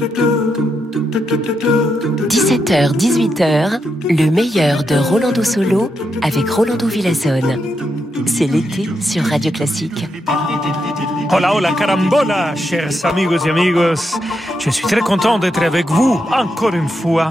17h, 18h, le meilleur de Rolando Solo avec Rolando Villazone. C'est l'été sur Radio Classique. Hola, hola, carambola, chers amigos et amigos. Je suis très content d'être avec vous encore une fois.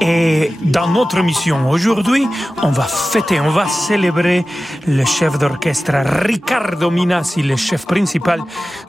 Et dans notre mission aujourd'hui, on va fêter, on va célébrer le chef d'orchestre Riccardo Minassi, le chef principal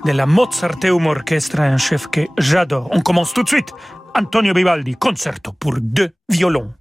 de la Mozarteum Orchestra, un chef que j'adore. On commence tout de suite. Antonio Vivaldi, concerto pour deux violons.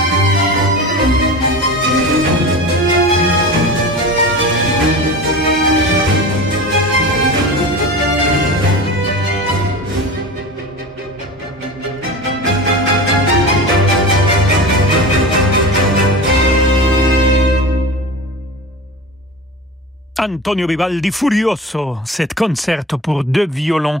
Antonio Vivaldi Furioso, cet concerto pour deux violons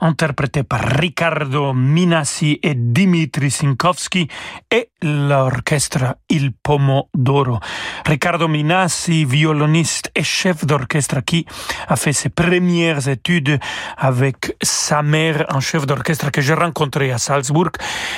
interprété par Riccardo Minassi et Dimitri Sinkowski et l'orchestre Il Pomodoro. Riccardo Minassi, violoniste et chef d'orchestre qui a fait ses premières études avec sa mère, un chef d'orchestre que j'ai rencontré à Salzbourg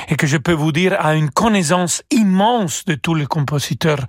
et que je peux vous dire a une connaissance immense de tous les compositeurs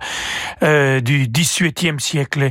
euh, du XVIIIe siècle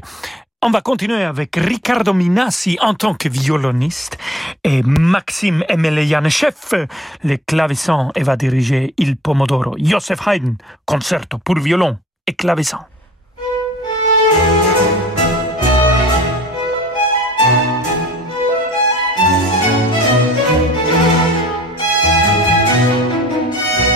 on va continuer avec Riccardo Minassi en tant que violoniste et Maxime Emelian, le clavecin, et va diriger Il Pomodoro. Joseph Haydn, concerto pour violon et clavecin.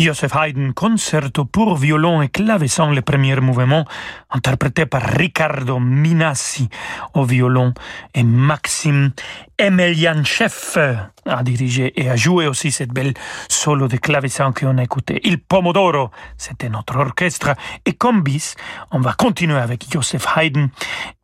Joseph Haydn, concerto pour violon et clavecin, le premier mouvement, interprété par Riccardo Minassi au violon et Maxime Emelianchev a dirigé et a joué aussi cette belle solo de clavecin qu'on a écouté. Il Pomodoro, c'était notre orchestre. Et comme bis, on va continuer avec Joseph Haydn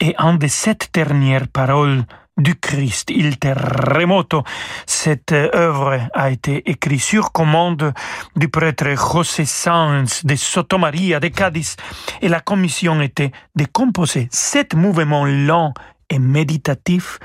et un de sept dernières paroles du Christ, Il Terremoto. Cette œuvre a été écrite sur commande du prêtre José Sanz de Sotomaria de Cadiz et la commission était de composer sept mouvements lents et méditatifs,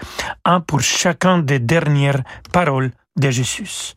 un pour chacun des dernières paroles de Jésus.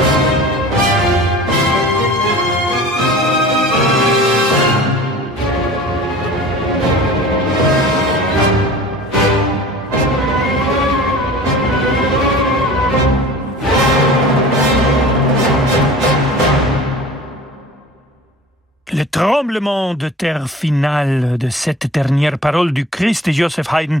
De terre final de cette dernière parole du Christ Joseph Haydn,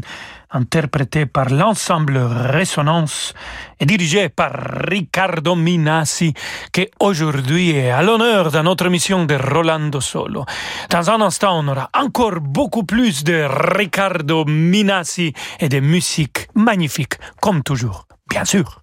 interprété par l'ensemble Résonance et dirigé par Riccardo Minassi, qui aujourd'hui est à l'honneur dans notre mission de Rolando Solo. Dans un instant, on aura encore beaucoup plus de Riccardo Minassi et de musique magnifique, comme toujours, bien sûr.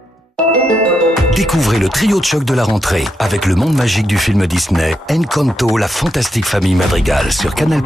Découvrez le trio de choc de la rentrée avec le monde magique du film Disney, Encanto, la fantastique famille Madrigal sur Canal+.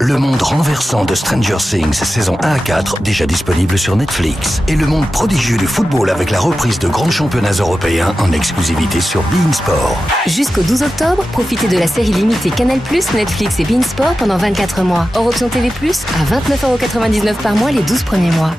Le monde renversant de Stranger Things, saison 1 à 4, déjà disponible sur Netflix. Et le monde prodigieux du football avec la reprise de grands championnats européens en exclusivité sur Bein Sport. Jusqu'au 12 octobre, profitez de la série limitée Canal+, Netflix et Bein Sport pendant 24 mois. Hors option TV+, à 29,99€ par mois les 12 premiers mois.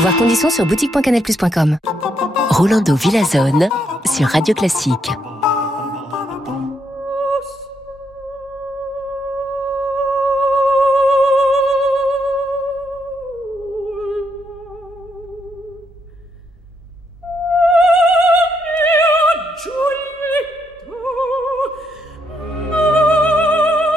Voir conditions sur boutique.canalplus.com. Rolando Villazone sur Radio Classique.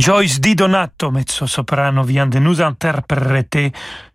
Joyce Di Donato, mezzo-soprano, vient de nous interpréter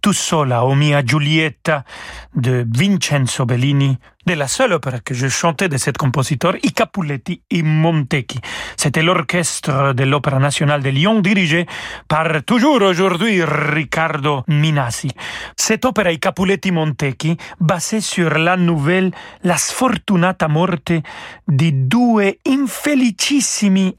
Tout sola o mia Giulietta de Vincenzo Bellini, de la seule opéra que je chantais de cet compositeur, I Capuletti i Montecchi. C'était l'orchestre de l'Opéra nationale de Lyon dirigé par toujours aujourd'hui Riccardo Minasi. Cette opéra I Capuletti Montecchi, basée sur la nouvelle La sfortunata morte di due infelicissimi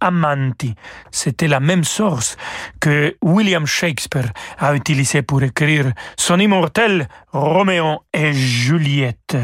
amanti. C'était la même source que William Shakespeare a utilisé pour écrire son immortel Roméo et Juliette.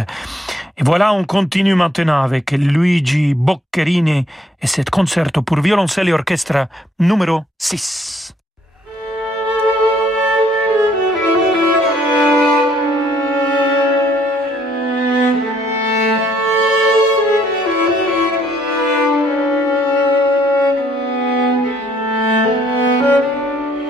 Et voilà, on continue maintenant avec Luigi Boccherini et cet concerto pour violoncelle et orchestre numéro 6.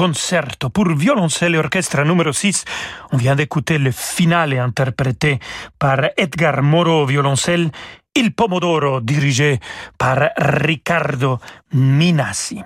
Concerto pour violoncelle et orchestre numéro 6. On vient d'écouter le finale interprété par Edgar Moro, violoncelle, Il Pomodoro, dirigé par Riccardo Minassi.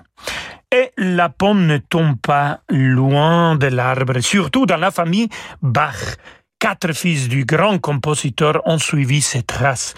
Et la pomme ne tombe pas loin de l'arbre, surtout dans la famille Bach. Quatre fils du grand compositeur ont suivi ses traces.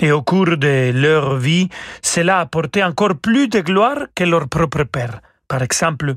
Et au cours de leur vie, cela a apporté encore plus de gloire que leur propre père. Par exemple,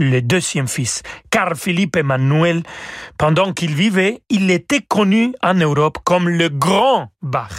le deuxième fils, Carl Philippe Emmanuel, pendant qu'il vivait, il était connu en Europe comme le grand Bach.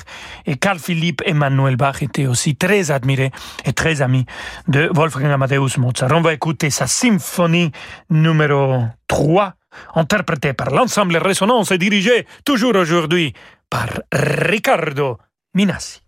Et Carl Philippe Emmanuel Bach était aussi très admiré et très ami de Wolfgang Amadeus Mozart. On va écouter sa symphonie numéro 3 interprété par l'ensemble Résonance et dirigé toujours aujourd'hui par Riccardo Minassi.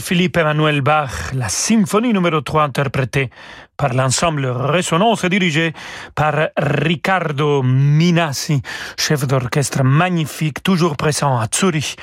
Philippe Emmanuel Bach, la symphonie numéro 3 interprétée par l'ensemble Résonance dirigé par Riccardo Minassi, chef d'orchestre magnifique, toujours présent à Zurich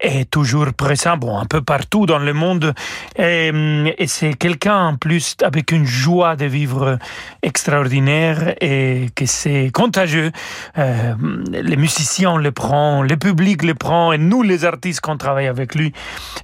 et toujours présent bon, un peu partout dans le monde. Et, et c'est quelqu'un en plus avec une joie de vivre extraordinaire et que c'est contagieux. Euh, les musiciens le prend, le public le prend et nous les artistes qu'on travaille avec lui,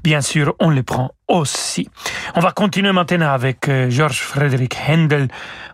bien sûr, on le prend aussi. On va continuer maintenant avec euh, Georges Frédéric Händel,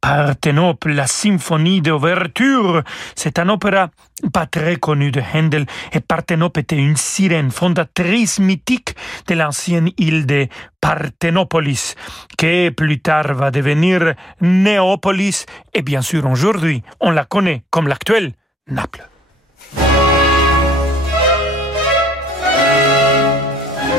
Parthenope, la symphonie d'ouverture. C'est un opéra pas très connu de Händel et Parthenope était une sirène fondatrice mythique de l'ancienne île de Parthénopolis, qui plus tard va devenir Néopolis et bien sûr aujourd'hui on la connaît comme l'actuelle Naples.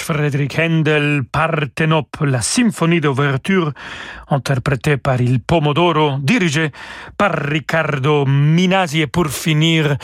Frédéric Handel, Partenope, la symphonie d'ouverture, interprétée par Il Pomodoro, dirigée par Riccardo Minasi. Et pour finir,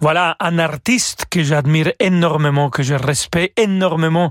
voilà un artiste que j'admire énormément, que je respecte énormément.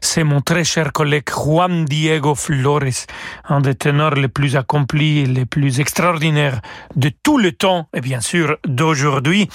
C'est mon très cher collègue Juan Diego Flores, un des ténors les plus accomplis et les plus extraordinaires de tout le temps, et bien sûr d'aujourd'hui.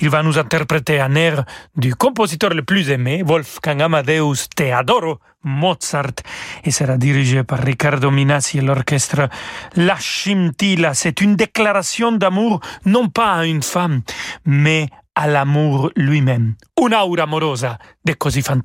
Il va nous interpréter un air du compositeur le plus aimé, Wolfgang Amadeus Te Adoro, Mozart, et sera dirigé par Riccardo Minassi et l'orchestre La Scintilla. C'est une déclaration d'amour non pas à une femme, mais à l'amour lui-même. Un'aura amorosa de Così fan.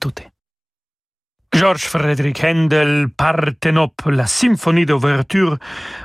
Georges Frédéric Handel, Partenope, la symphonie d'ouverture,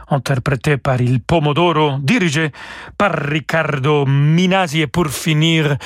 interprétée par Il Pomodoro, dirigée par Riccardo Minasi. Et pour finir,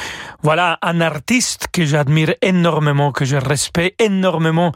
voilà un artiste que j'admire énormément, que je respecte énormément.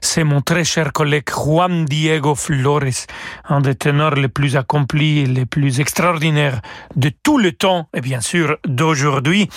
C'est mon très cher collègue Juan Diego Flores, un des ténors les plus accomplis et les plus extraordinaires de tout le temps, et bien sûr d'aujourd'hui.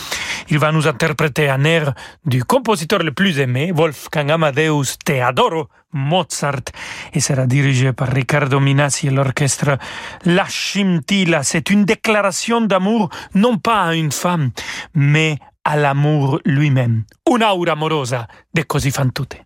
Il va nous interpréter un air du compositeur le plus aimé, Wolfgang Amadeus Te Adoro, Mozart, et sera dirigé par Riccardo Minassi et l'orchestre La Scintilla. C'est une déclaration d'amour non pas à une femme, mais à l'amour lui-même. Un'aura amorosa de Così fan tutte.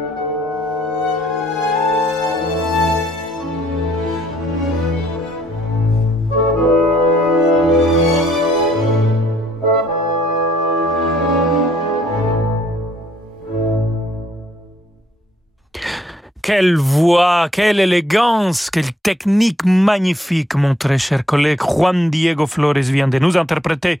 Quelle élégance, quelle technique magnifique, mon très cher collègue Juan Diego Flores vient de nous interpréter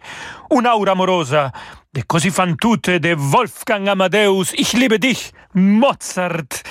une aura amorosa de Così fan tutte de Wolfgang Amadeus, Ich liebe dich, Mozart.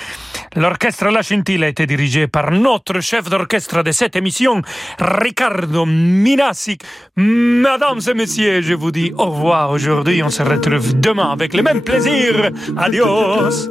L'orchestre La Scintille a été dirigé par notre chef d'orchestre de cette émission, Ricardo Minasic. Mesdames et messieurs, je vous dis au revoir aujourd'hui. On se retrouve demain avec le même plaisir. Adios.